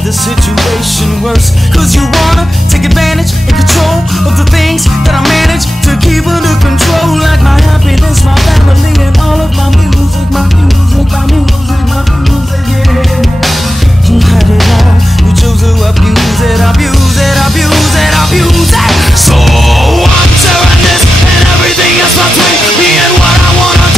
made the situation worse. Cause you wanna take advantage and control Of the things that I manage to keep under control Like my happiness, my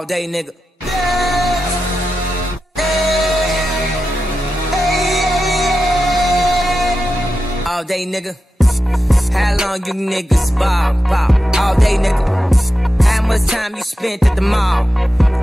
All day, nigga. All day, nigga. How long you niggas ball, ball? All day, nigga. How much time you spent at the mall?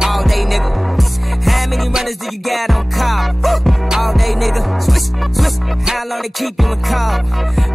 All day, nigga. How many runners do you got on call? All day, nigga. Swish, swish. How long they keep you in call?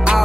All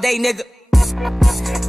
day, nigga.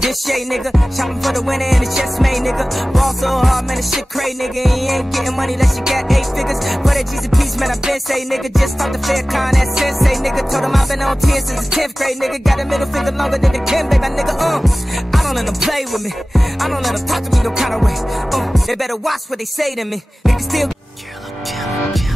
This shit, nigga. Shopping for the winner and it's just made, nigga. Ball so hard, man, this shit crazy, nigga. You ain't getting money unless you got eight figures. For that G's a man, I been say, nigga. Just talked to Farrakhan, that sensei, nigga. Told him I've been on 10 since the 10th grade, nigga. Got a middle finger longer than the Kim, baby, nigga. Uh, I don't let them play with me. I don't let them talk to me no kind of way. Uh, they better watch what they say to me. Nigga still.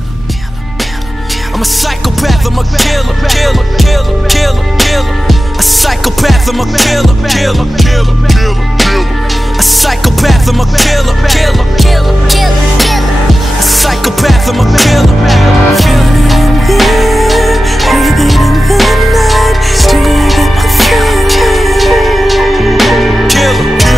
I'm a psychopath, I'm a killer, killer, killer, killer, killer. A psychopath, I'm a killer, killer, killer, killer, killer. A psychopath, I'm a killer, killer,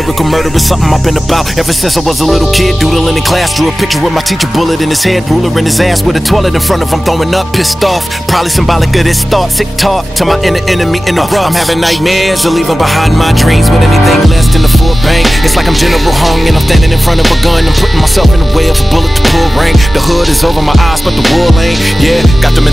Lyrical murder is something I've been about ever since I was a little kid. Doodling in class, drew a picture with my teacher, bullet in his head, ruler in his ass, with a toilet in front of him, throwing up, pissed off. Probably symbolic of this thought, sick talk to my inner enemy in the rough. I'm having nightmares of leaving behind my dreams with anything less than a full bank. It's like I'm General Hung and I'm standing in front of a gun. I'm putting myself in the way of a bullet to pull rank. The hood is over my eyes, but the wool ain't. Yeah, got the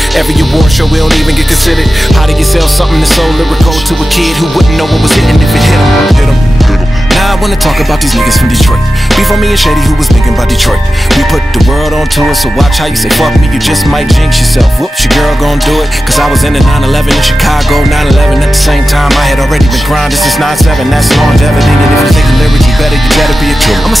Every award show, we don't even get considered. How do you sell something that's so lyrical to a kid who wouldn't know what was hitting if it hit him? Hit him. Now I wanna talk about these niggas from Detroit. Before me and Shady, who was thinking about Detroit. We put the world on tour, so watch how you say fuck me, you just might jinx yourself. Whoops, your girl gon' do it. Cause I was in the 9-11 in Chicago, 9-11 at the same time. I had already been grinding since 9-7. That's longevity. And if you think the lyrics you better, you better be a killer. I'm a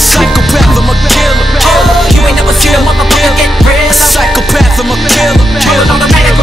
psychopath, I'm a killer, killer. You ain't never seen a motherfucker get real. A psychopath, I'm a killer, killer. automatic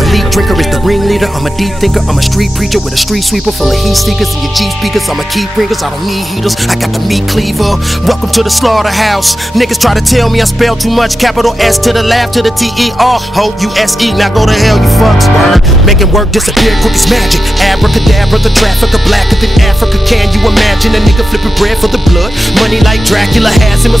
drinker is the ringleader. I'm a deep thinker. I'm a street preacher with a street sweeper full of heat seekers and your G speakers. I'm a key bringers. I don't need heaters. I got the meat cleaver. Welcome to the slaughterhouse. Niggas try to tell me I spell too much. Capital S to the left to the T E R. Ho U S E. Now go to hell, you fucks. Word. Making work disappear quick as magic. Abracadabra, the trafficker blacker than Africa. Can you imagine a nigga flipping bread for the blood? Money like Dracula has him a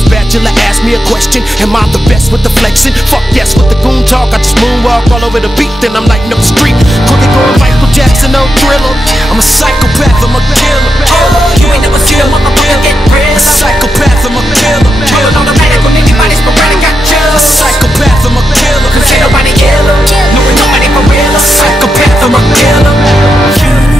spatula. Ask me a question. Am I the best with the flexing? Fuck yes with the goon talk. I just moonwalk all over the beat. Then I'm lighting up the street. Crooked going Michael Jackson, no thriller. I'm a psychopath, I'm a killer, killer. You ain't never seen a motherfucker get real. A psychopath, I'm a killer, killer.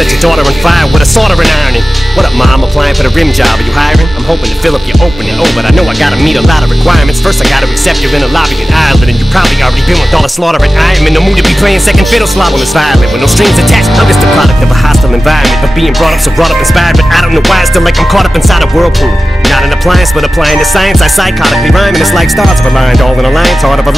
Set your daughter on fire with a soldering ironing. What up, mom? Applying for the rim job. Are you hiring? I'm hoping to fill up your opening. Oh, but I know I gotta meet a lot of requirements. First, I gotta accept you're in a lobby in Ireland, and you probably already been with all the slaughter. And I am in the mood to be playing second fiddle slob on this violin with no strings attached. I'm just a product of a hostile environment, but being brought up so brought up inspired. But I don't know why I still like I'm caught up inside a whirlpool. Not an appliance, but applying the science. I psychotically rhyme, and it's like stars have aligned, all in a line. Thought of a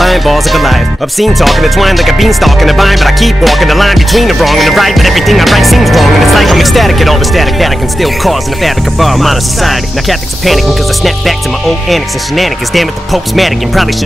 line, balls of a Goliath. Obscene talk intertwined like a beanstalk in a vine, but I keep walking the line between the wrong and the right. But everything I write seems wrong, and it's like I'm ecstatic at all the static that I can still cause in the fabric of our modern society. Now Catholics are panicking because I snap back to my old annex and shenanigans. Damn it, the Pope's mad again. Probably should.